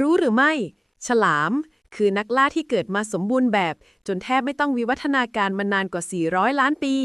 รู้หรือไม่ ฉลาม คือนักล่าที่เกิดมาสมบูรณ์แบบ จนแทบไม่ต้องวิวัฒนาการมานานกว่า 400 ล้านปี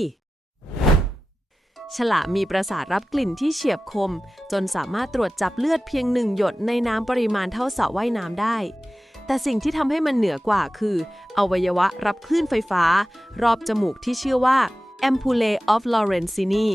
ฉลามมีประสาทรับกลิ่นที่เฉียบคม จนสามารถตรวจจับเลือดเพียงหนึ่งหยดในน้ำปริมาณเท่าสระว่ายน้ำได้ แต่สิ่งที่ทำให้มันเหนือกว่าคือ อวัยวะรับคลื่นไฟฟ้า รอบจมูกที่ชื่อว่า ampullae of Lorenzini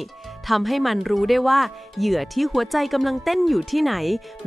ทำให้มันรู้ได้ว่า เหยื่อที่หัวใจกำลังเต้นอยู่ที่ไหน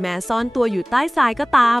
แม้ซ่อนตัวอยู่ใต้ทรายก็ตาม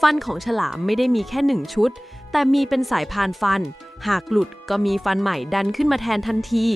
ฟันของฉลามไม่ได้มีแค่หนึ่งชุด แต่มีเป็นสายพานฟัน หากหลุดก็มีฟันใหม่ดันขึ้นมาแทนทันที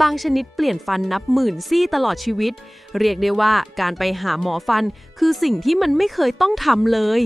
บางชนิดเปลี่ยนฟันนับหมื่นซี่ตลอดชีวิต เรียกได้ว่าการไปหาหมอฟันคือสิ่งที่มันไม่เคยต้องทำเลย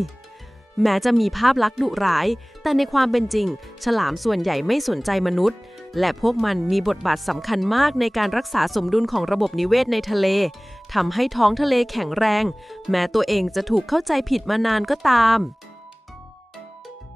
แม้จะมีภาพลักษณ์ดุร้าย แต่ในความเป็นจริง ฉลามส่วนใหญ่ไม่สนใจมนุษย์ และพวกมันมีบทบาทสำคัญมากในการรักษาสมดุลของระบบนิเวศในทะเลทำให้ท้องทะเลแข็งแรง แม้ตัวเองจะถูกเข้าใจผิดมานานก็ตาม